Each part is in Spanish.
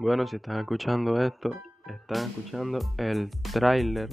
Bueno, si están escuchando esto, están escuchando el tráiler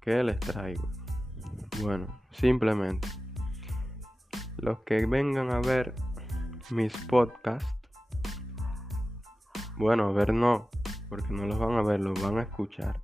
que les traigo. Bueno, simplemente los que vengan a ver mis podcasts, bueno, a ver no, porque no los van a ver, los van a escuchar.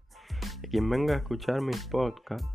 Y quien venga a escuchar mis podcasts,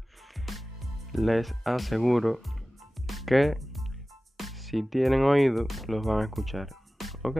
les aseguro que si tienen oído, los van a escuchar. Ok,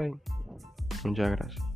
muchas gracias.